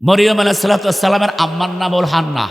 মরিয়ম আলাহিসাল্লামের আম্মার নাম হল হান্না।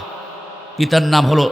পিতার নাম হলো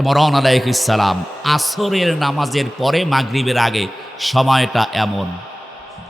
এমরন আলাইহিসালাম আসরের নামাজের পরে মাগরিবের আগে সময়টা এমন।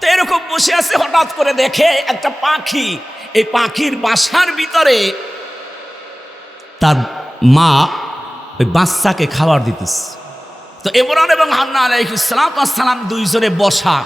তো এরকম বসে আছে হঠাৎ করে দেখে একটা পাখি। এই পাখির বাসার ভিতরে তার মা ওই বাচ্চাকে খাবার দিতেছে। তো এমরান এবং হান্না আলাইহিসালাম দুইজনে বসা।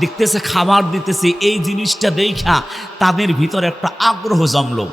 দেখতেছে, খাবার দিতেছে, এই জিনিসটা দেখা তাদের ভিতরে একটা আগ্রহ জমলো।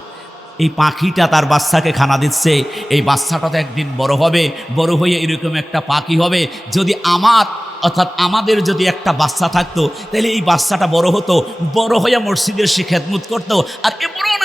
এই পাখিটা তার বাচ্চাকে খানা দিচ্ছে, এই বাচ্চাটা তো একদিন বড় হবে, বড় হয়ে এরকম একটা পাখি হবে। যদি আমার, অর্থাৎ আমাদের যদি একটা বাচ্চা থাকতো, তাহলে এই বাচ্চাটা বড় হতো, বড় হয়ে মসজিদের সে খেদমত করতো। আর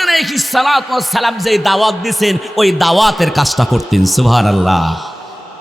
আলাইহিস সালাম যে দাওয়াত দিছেন, ওই দাওয়াতের কাজটা করতেন সুবহান আল্লাহ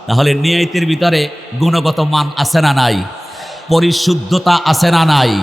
তাহলে নিয়াইতের ভিতরে গুণগত মান আছে না নাই? পরিশুদ্ধতা আছে না নাই?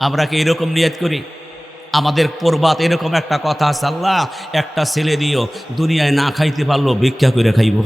আমরা কি এরকম নিয়ত করি? আমাদের পর্বাত এরকম একটা কথা আছে, আল্লাহ, একটা ছেলে দিও দুনিয়ায় না খাইতে পারল ভিক্ষা করে খাইব।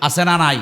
আছে না নাই?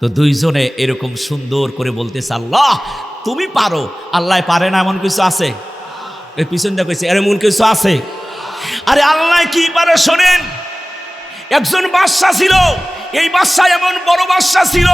তো দুইজনে এরকম সুন্দর করে বলতেছে, আল্লাহ, তুমি পারো। আল্লাহ পারে না এমন কিছু আছে? এই পিছনটা কইছে এমন কিছু আছে? আরে আল্লাহ কি পারে শোনেন? একজন বাদশা ছিল। এই বাদশা এমন বড় বাদশা ছিল,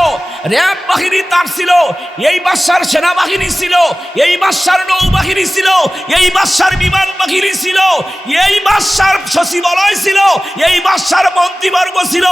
র্যাব বাহিনী তার ছিল, এই বাদশার সেনাবাহিনী ছিল, এই বাদশার নৌবাহিনী ছিল, এই বাদশার বিমান বাহিনী ছিল, এই বাদশার সচিবালয় ছিল, এই বাদশার মন্ত্রীবর্গ ছিল,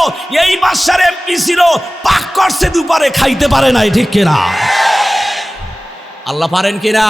এই বাদশার এমপি ছিল, পাক করছে দুপারে, খাইতে পারে নাই, ঠিক কিনা? আল্লাহ পারেন কিনা?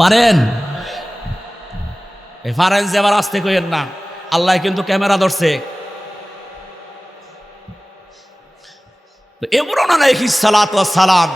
পারেন। এ ফারেন যে আবার আসতে কইেন না। আল্লাহ কিন্তু ক্যামেরা ধরছে। তো এমরন আলাইহি সালাত সালাম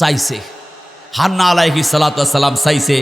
চাইছে। হান্না আলাইহি সালাত সালাম চাইছে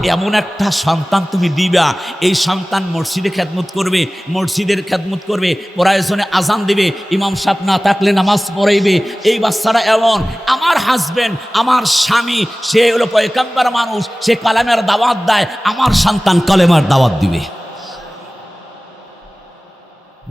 যে এমন একটা সন্তান তুমি দিবা, এই সন্তান মসজিদে খেদমত করবে, মসজিদের খেদমত করবে, প্রয়োজনে আজান দিবে, ইমাম সাহেব না থাকলে নামাজ পড়াইবে, এই বাচ্চারা এমন। আমার হাজবেন্ড আমার স্বামী, সে হলো পয়কাম্বার মানুষ, সে কালামের দাওয়াত দেয়, আমার সন্তান কালেমার দাওয়াত দিবে।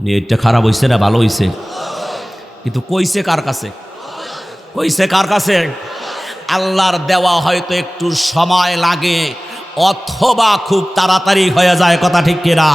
নেটটা খারাপ হয়েছে না ভালো হয়েছে কিন্তু কইছে কার কাছে? কইছে কার কাছে? আল্লাহর দেওয়া হয়তো একটু সময় লাগে, অথবা খুব তাড়াতাড়ি হয়ে যায়, কথা ঠিক কিনা?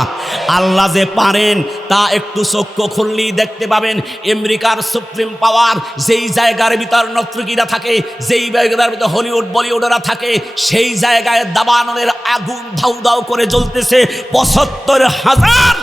আল্লাহ যে পারেন, তা একটু চক্ষু খুললেই দেখতে পাবেন, আমেরিকার সুপ্রিম পাওয়ার যেই জায়গার ভিতর নর্তকীরা থাকে, যেই জায়গার ভিতর হলিউড, বলিউডরা থাকে, সেই জায়গায় দাবানলের আগুন ধাউ ধাউ করে জ্বলতেছে, পঁচাত্তর হাজার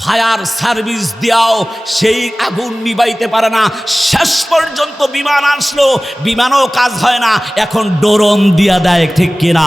ফায়ার সার্ভিস দিয়াও সেই আগুন নিবাইতে পারে না। শেষ পর্যন্ত বিমান আসলো, বিমানও কাজ হয় না। এখন ডোরন দিয়া দেয়, ঠিক কিনা?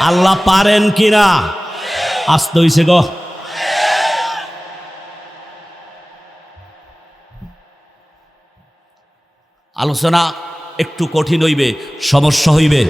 আল্লাহ পারেন কিনা? আসতে হইছে গো। আলোচনা একটু কঠিন হইবে, সমস্যা হইবে।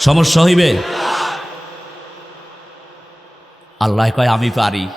সমস্যা হইবে? আল্লাহ কয়, আমি পারি।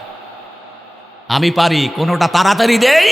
আমি পারি, কোনোটা তাড়াতাড়ি দেই,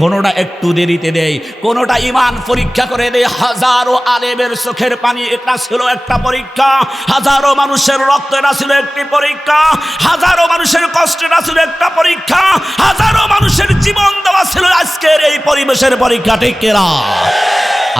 কোনোটা একটু দেরিতে দেই, কোনোটা ইমান পরীক্ষা করে দেয় হাজারো আলেমের চোখের পানি, এটা ছিল একটা পরীক্ষা। হাজারো মানুষের রক্ত, এটা ছিল একটি পরীক্ষা। হাজারো মানুষের কষ্ট, এটা ছিল একটা পরীক্ষা। হাজারো মানুষের জীবন দেওয়া ছিল আজকের এই পরিবেশের পরীক্ষা, ঠিক কেরা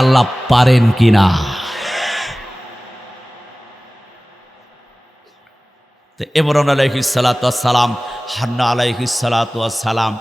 আল্লাহ পারেন কিনা? তো এমরন আলাইহি সালাম হান্না আলাইহি সালাম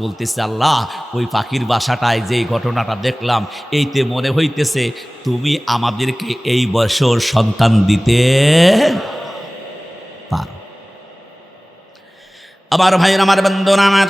বলতেছে আল্লাহ ওই পাখির বাসাটায় যেই ঘটনাটা দেখলাম এইতে মনে হইতেছে তুমি আমাদেরকে এই বছর সন্তান দিতে পারো আমার ভাইয়ের আমার বন্ধন আমার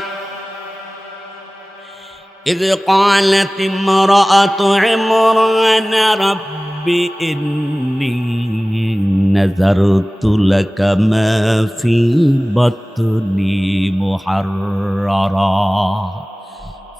إذ قالت امرأة عمران رب إني نذرت لك ما في بطني محررا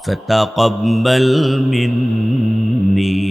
فتقبل مني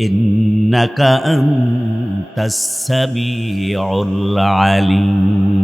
إنك أنت السميع العليم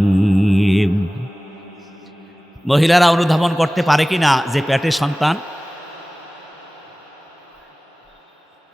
মহিলারা অনুধাবন করতে পারে কি না যে পেটে সন্তান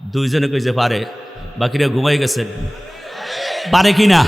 দুইজনে কই যে পারে বাকিরা ঘুমাই গেছেন পারে কি না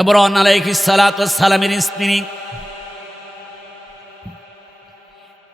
এবার সালামের স্ত্রী,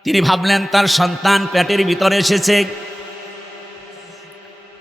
তিনি ভাবলেন, তার সন্তান পেটের ভিতরে এসেছে।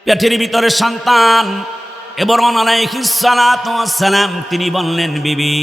পেটের ভিতরে সন্তান। এবার সালাম তিনি বললেন, বিবি,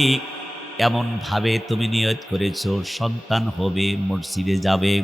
এমন ভাবে তুমি নিয়ত করেছ, সন্তান হবে, মসজিদে যাবে।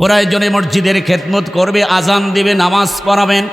প্রয়োজনে মসজিদের খেদমত করবে, আজান দেবে, নামাজ পড়াবেন।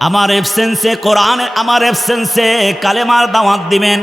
আমার এবসেন্সে কোরআন আমার এবসেন্সে কালেমার দাওয়াত দিবেন।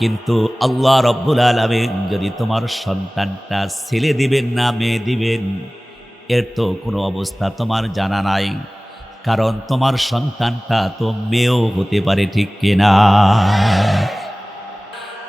কিন্তু আল্লাহ রব্বুল আলমিন যদি তোমার সন্তানটা ছেলে দিবেন না, মেয়ে দিবেন, এর তো কোনো অবস্থা তোমার জানা নাই। কারণ তোমার সন্তানটা তো মেয়েও হতে পারে, ঠিক কিনা?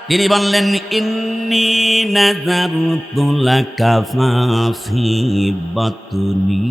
তিনি বললেন, ইন্নি নাযারতু লাকা মা ফি বাতনি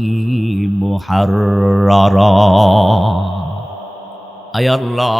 মুহাররারা আয় আল্লাহ,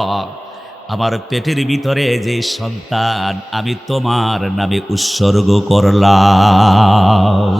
আমার পেটের ভিতরে যে সন্তান আমি তোমার নামে উৎসর্গ করলাম।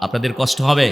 আপনাদের কষ্ট হবে?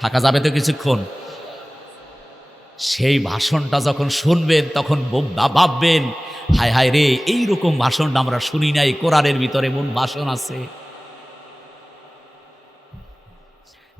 থাকা যাবে তো কিছুক্ষণ। সেই ভাষণটা যখন শুনবেন, তখন ভাববেন হায় হায় রে এইরকম ভাষণটা আমরা শুনি নাই কোরআনের ভিতরে মন ভাষণ আছে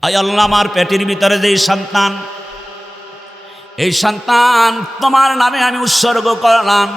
আয় আল্লাহ আমার পেটের ভিতরে যে সন্তান এই সন্তান তোমার নামে আমি উৎসর্গ করলাম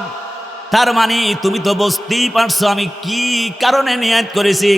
তার মানে তুমি তো বুঝতেই পারছো আমি কি কারণে নিয়াত করেছি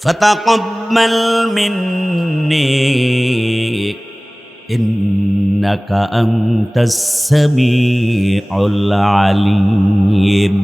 فتقبل مني إنك أنت السميع العليم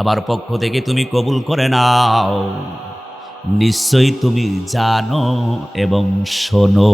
আবার পক্ষ থেকে তুমি কবুল করে নাও নিশ্চয়ই তুমি জানো এবং শোনো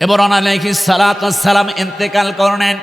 এবার আলাইহিস সালাতু ওয়াস সালাম ইন্তেকাল করলেন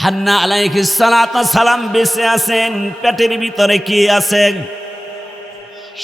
হান্না আলাইহিস সালাতু ওয়াস সালাম বেঁচে আছেন পেটের ভিতরে কি আছে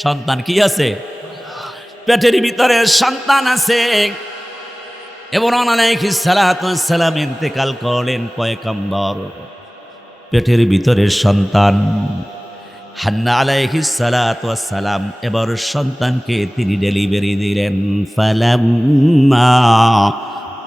সন্তান কি আছে পেটের ভিতরে সন্তান আছে এবং আলাইহিস সালাতু ওয়াস সালাম ইন্তেকাল করলেন পয়গম্বর পেটের ভিতরে সন্তান হান্না আলাইহিস সালাতু ওয়াস সালাম এবার সন্তানকে তিনি ডেলিভারি দিলেন ফালাম্মা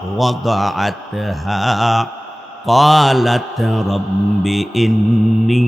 ওয়াদাআতহা قالت رب إني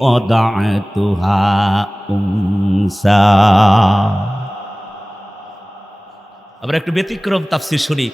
وضعتها أنثى আমরা একটু ব্যতিক্রম তাফসির শুনি।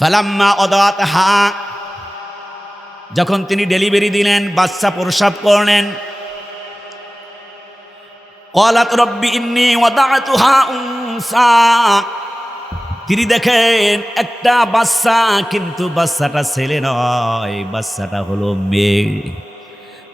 ফালাম্মা অদাতহা যখন তিনি ডেলিভারি দিলেন বাচ্চা প্রসাব করলেন। কলাত রব্বি ইন্নি তিনি দেখেন, একটা বাচ্চা কিন্তু বাচ্চাটা ছেলে নয় বাচ্চাটা হলো মেয়ে।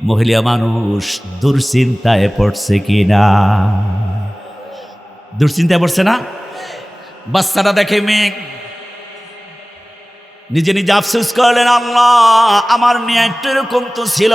মহিলা মানুষ দুশ্চিন্তায় পড়ছে কি না দুশ্চিন্তায় পড়ছে না? বাচ্চাটা দেখে মেঘ নিজে নিজে আফসোস করলেন, আল্লাহ, আমার ন্যায়টা এরকম তো ছিল।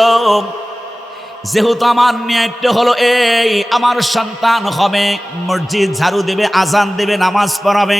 যেহেতু আমার ন্যায়টা হলো এই, আমার সন্তান হবে, মসজিদ ঝাড়ু দেবে, আজান দেবে, নামাজ পড়াবে।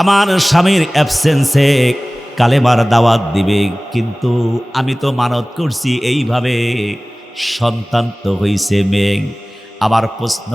আমার স্বামীর অ্যাবসেন্সে কালেমার দাওয়াত দিবে, কিন্তু আমি তো মানত করছি এইভাবে সন্তান তো হইছে মেয়ে। আমার প্রশ্ন,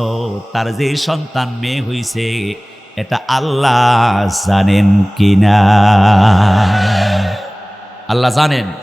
তার যে সন্তান মেয়ে হইছে, এটা আল্লাহ জানেন কিনা? আল্লাহ জানেন।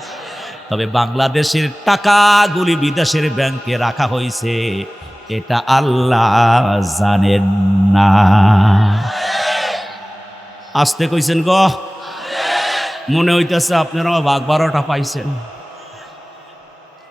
তবে বাংলাদেশের টাকাগুলি বিদেশের ব্যাংকে রাখা হয়েছে এটা আল্লাহ জানেন না। আসতে কইছেন গ। মনে হইতেছে আপনারা বাঘ বারোটা পাইছেন।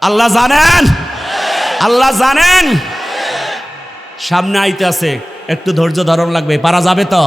আল্লাহ জানেন। আল্লাহ জানেন। সামনে আইতেছে একটু ধৈর্য ধারণ লাগবে পারা যাবে তো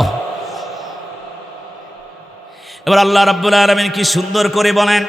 এবার আল্লাহ রাব্বুল আলামিন কি সুন্দর করে বলেন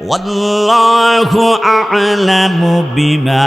والله أعلم بما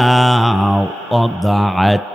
وضعت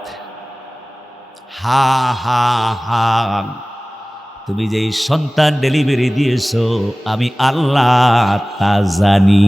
হা হা হা তুমি যেই সন্তান ডেলিভারি দিয়েছো আমি আল্লাহ তা জানি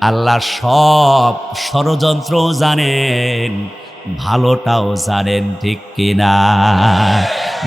আল্লাহ সব ষড়যন্ত্র জানেন, ভালোটাও জানেন, ঠিক কিনা?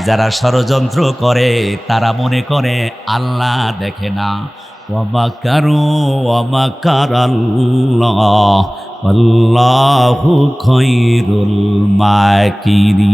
যারা ষড়যন্ত্র করে, তারা মনে করে, আল্লাহ দেখে না। ওয়ামাকার আল্লাহ আল্লাহু খৈরুল মাকিরিন।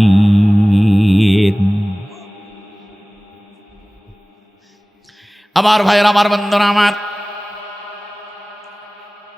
আমার ভাইয়ের, আমার বন্ধুরা, আমার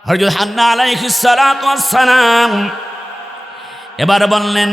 হজরত হান্না সালাম এবার বললেন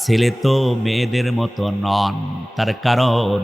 ছেলে তো মেয়েদের মতো নন, তার কারণ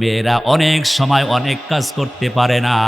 মেয়েরা অনেক সময় অনেক কাজ করতে পারে না,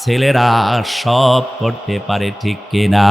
ছেলেরা সব করতে পারে ঠিক কিনা?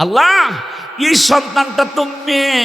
আল্লাহ এই সন্তানটা তো মেয়ে।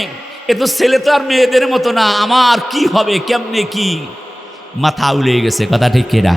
এ তো ছেলে তো আর মেয়েদের মতো না। আমার কি হবে? কেমনে কি? মাথা উলে গেছে, কথা ঠিক কিনা?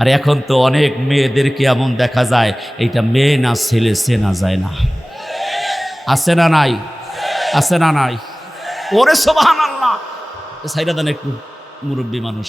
আর এখন তো অনেক মেয়েদেরকে এমন দেখা যায়, এইটা মেয়ে না ছেলে চেনা যায় না। আছে না নাই? আছে না নাই? ওরে সোবাহান আল্লাহ সাইরা দেন একটু, মুরব্বী মানুষ।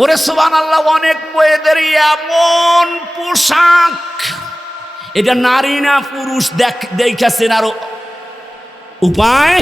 ওরে সোবাহান আল্লাহ অনেক মেয়েদের এমন পোশাক এটা নারী না পুরুষ দেখ দেখাছেন আরও উপায়?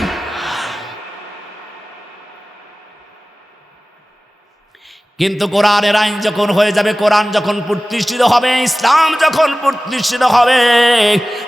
কিন্তু কোরআনের আইন যখন হয়ে যাবে, কোরআন যখন প্রতিষ্ঠিত হবে, ইসলাম যখন প্রতিষ্ঠিত হবে,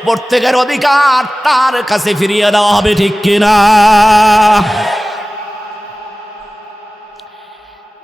প্রত্যেকের অধিকার তার কাছে ফিরিয়ে দেওয়া হবে, ঠিক কিনা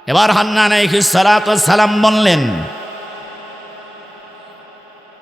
এবার হান্না সালাম বললেন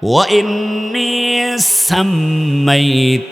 وإني سميتها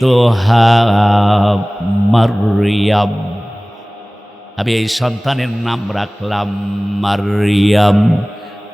مريم আমি এই সন্তানের নাম রাখলাম মারিয়াম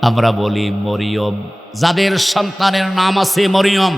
আমরা বলি মরিয়ম যাদের সন্তানের নাম আছে মরিয়ম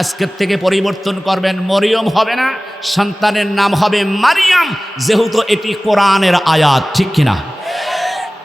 আজকের থেকে পরিবর্তন করবেন মরিয়ম হবে না সন্তানের নাম হবে মারিয়াম যেহেতু এটি কোরআনের আয়াত ঠিক কিনা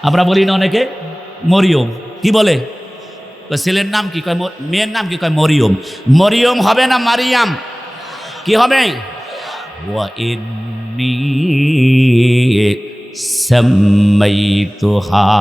আমরা বলি না অনেকে মরিয়ম কি বলে কয় ছেলের নাম কি কয় ম- মেয়ের নাম কি কয় মরিয়ম মরিয়ম হবে না মারিয়াম কি হবে وإني سميتها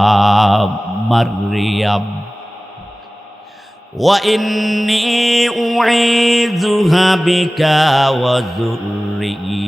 مريم وإني أعيذها بك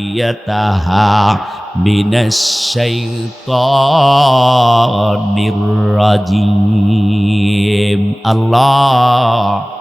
وذريتها من الشيطان الرجيم الله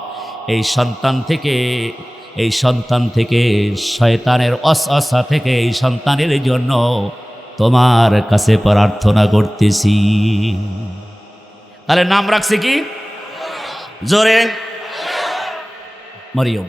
এই সন্তান থেকে এই সন্তান থেকে শয়তানের অসা থেকে এই সন্তানের জন্য তোমার কাছে প্রার্থনা করতেছি তাহলে নাম রাখছে কি জোরে মরিয়ম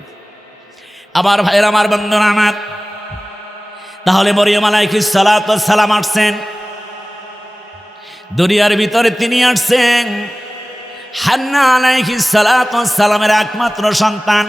আবার ভাইয়ের আমার বন্ধন আমার তাহলে মরিয়ম সালাত সালাম আসছেন। দুনিয়ার ভিতরে তিনি আসছেন। হান্না আলাইহিস সালাত সালামের একমাত্র সন্তান।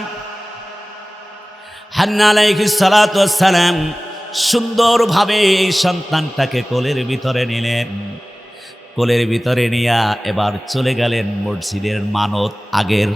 হান্না আলাইহিস সালাত সালাম সুন্দরভাবে এই সন্তানটাকে কোলের ভিতরে নিলেন। কোলের ভিতরে নিয়া এবার চলে গেলেন মসজিদের মানত আগের।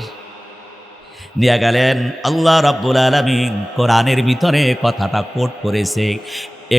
নিয়ে গেলেন, আল্লাহ রাব্বুল আলমিন কোরআনের ভিতরে কথাটা কোট করেছে,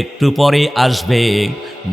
একটু পরে আসবে,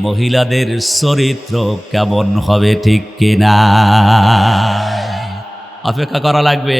মহিলাদের চরিত্র কেমন হবে ঠিক কিনা? অপেক্ষা করা লাগবে।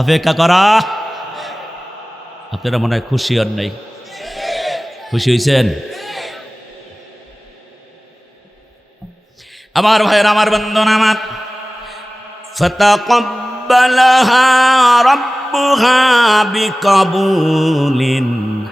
অপেক্ষা করা? আপনারা মনে হয় খুশি হন নাই? খুশি হয়েছেন আমার ভাইয়ের, আমার বন্ধন আমার فتقبلها ربها بقبول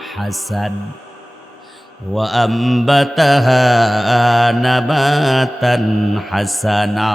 حسن وأنبتها نباتا حسنا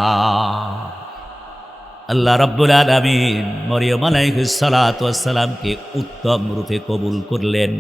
আল্লাহ রব্বুল আলমিন মরিয়ম আলাইসালাতামকে উত্তম রূপে কবুল করলেন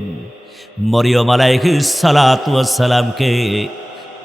মরিয়ম আলাইসালাতামকে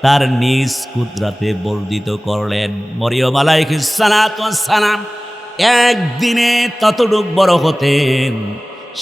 তার নিজ কুদরাতে বর্ধিত করলেন মরিয়ম আলাইসালাতাম একদিনে ততটুক বড় হতেন।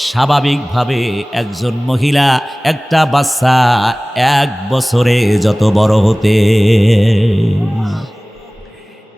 স্বাভাবিকভাবে একজন মহিলা, একটা বাচ্চা এক বছরে যত বড় হতে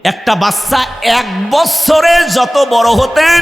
একটা বাচ্চা এক বছরে যত বড় হতেন,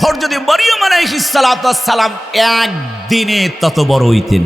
হর যদি মরিয়ম আলাইহিসালাম একদিনে তত বড় হইতেন।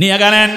নিয়ে গেলেন।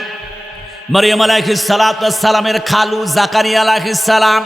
মরিয়ম আলাইহিসালামের খালু জাকারিয়া আলাইহিসালাম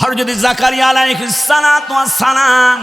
হর যদি জাকারিয়া আলাইহিসালাম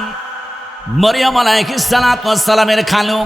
মরিয়ম আলাইহিসালামের খালু।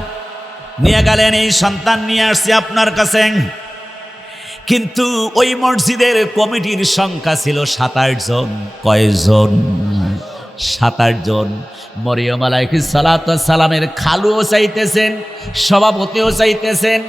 নিয়ে গেলেন এই সন্তান নিয়ে আসছে আপনার কাছে। কিন্তু ওই মসজিদের কমিটির সংখ্যা ছিল সাতাশ জন। কয়জন? সাতাশ জন। মরিয়ম আলাইহিস সালামের খালুও চাইতেছেন, সভাপতিও চাইতেছেন।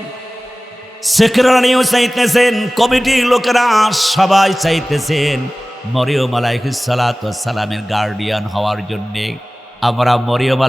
সেক্রেটারিও চাইতেছেন, কমিটির লোকেরা সবাই চাইতেছেন, মরিয়ম সালামের গার্ডিয়ান হওয়ার জন্যে আমরা মরিয়ম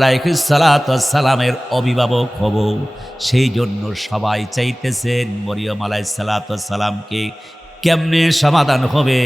সালামের অভিভাবক হব। সেই জন্য সবাই চাইতেছেন মরিয়ম সালামকে কেমনে সমাধান হবে?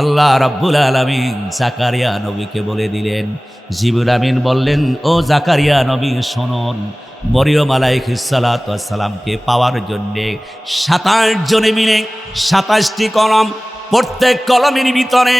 আল্লাহ রাব্বুল আলমিন জাকারিয়া নবীকে বলে দিলেন জিবুল আমিন বললেন, ও জাকারিয়া নবী, শোনন মরিয়ম আলাইহিসালামকে পাওয়ার জন্যে সাতাশ জনে মিলে সাতাশটি কলম, প্রত্যেক কলমের ভিতরে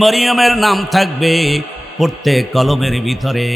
মরিয়মের নাম থাকবে। প্রত্যেক কলমের ভিতরে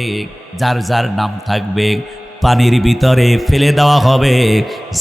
যার যার নাম থাকবে, পানির ভিতরে ফেলে দেওয়া হবে।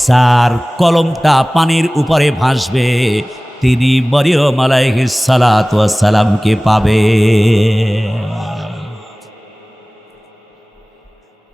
যার কলমটা পানির উপরে ভাসবে, তিনি মরিয়ম আলাইহিস সালামকে পাবে।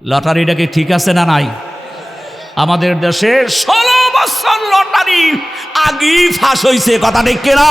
লটারিটা কি ঠিক আছে না নাই? আমাদের দেশে ষোলো বছর লটারি আগেই ফাঁস হয়েছে কথা ঠিক কেনা?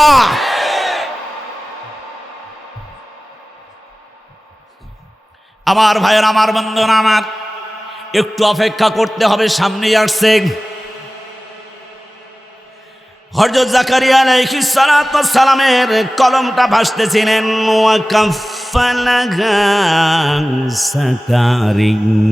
আমার ভাইয়ের, আমার বন্ধন আমার একটু অপেক্ষা করতে হবে সামনে আসছে। হরজত জাকারিয়া আলাইহিস সালাতু সালামের কলমটা ভাসতেছিলেন ওয়া কাফালাহা জাকারিয়া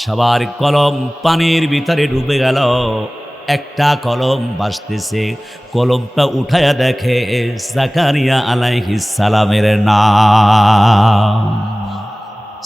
সবার কলম পানির ভিতরে ডুবে গেল, একটা কলম ভাসতেছে, কলমটা উঠায়া দেখে জাকারিয়া আলাইহিস সালামের নাম।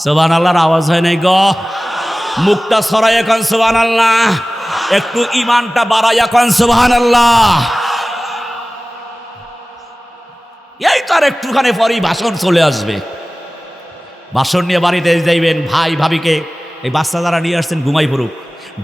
সোবান আল্লাহর আওয়াজ হয় নাই গ? মুখটা সরাই এখন সোবান আল্লাহ একটু ইমানটা বাড়াইয়া এখন সোবান আল্লাহ এই তো আর একটুখানি পরেই ভাষণ চলে আসবে। ভাষণ নিয়ে বাড়িতে যাইবেন, ভাই ভাবিকে, এই বাচ্চা যারা নিয়ে আসছেন ঘুমাই পড়ুক।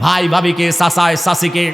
ভাই ভাবিকে, চাচায় চাষিকে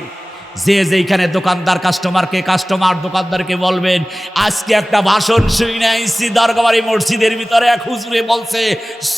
যে যেইখানে দোকানদার, কাস্টমারকে, কাস্টমার দোকানদারকে বলবেন, আজকে একটা ভাষণ শুই নাইছি দরগাবাড়ি মসজিদের ভিতরে এক হুজুরে বলছে,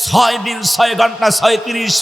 ছয় দিন ছয় ঘণ্টা ছয়ত্রিশ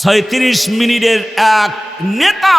ছয়ত্রিশ মিনিটের এক নেতা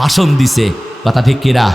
ভাষণ দিছে। কথা ঠিক কিরা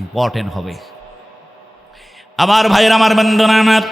ইম্পর্টেন্ট হবে। আমার ভাইয়ের, আমার বন্ধনা আমার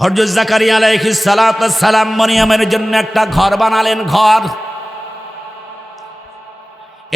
হরজত জাকারিয়া আলাইহিস সালাতু সালাম মরিয়মের জন্য একটা ঘর বানালেন ঘর।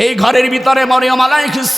এই ঘরের ভিতরে মরিয়ম আলাইহিস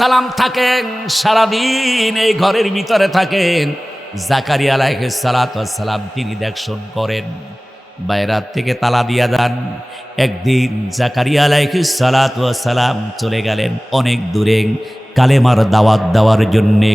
সালাম থাকেন, সারাদিন এই ঘরের ভিতরে থাকেন। সালাতু ওয়াস সালাম, তিনি দেখশন করেন বাইরাত থেকে তালা দিয়া যান একদিন জাকারিয়া সালাতু সালাম চলে গেলেন অনেক দূরে, কালেমার দাওয়াত দেওয়ার জন্যে।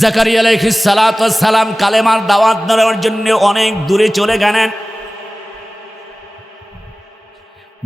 জাকারিয়া আলাইহিস সালাতু সালাম কালেমার দাওয়াত দেওয়ার জন্য অনেক দূরে চলে গেলেন।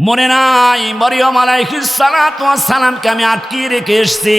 মনে নাই, মরিয়ম আলাইহিস সালাতু সালামকে আমি আটকিয়ে রেখে এসেছি।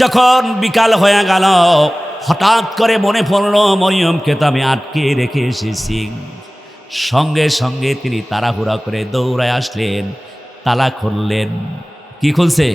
যখন বিকাল হয়ে গেল হঠাৎ করে মনে পড়ল মরিয়মকে তো আমি আটকে রেখে এসেছি। সঙ্গে সঙ্গে তিনি তাড়াহুড়া করে দৌড়ায় আসলেন, তালা খুললেন। কি খুলছে?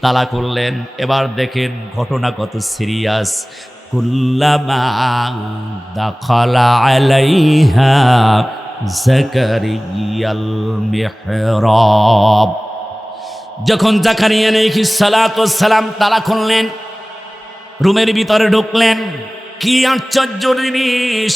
তালা খুললেন। এবার দেখেন ঘটনা কত সিরিয়াস। কুল্লামা দাখলা আলাইহা জাকারিয়াল মিহরাব। যখন জাকারিয়া আলাইহিস সালাতু সালাম তালা খুললেন রুমের ভিতরে ঢুকলেন। কি আশ্চর্য জিনিস।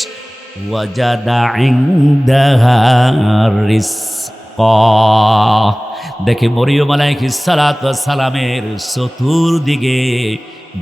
দেখে সালাতু সালামের চতুর্দিকে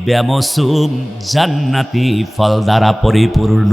ব্যামসুম জান্নাতি ফল দ্বারা পরিপূর্ণ।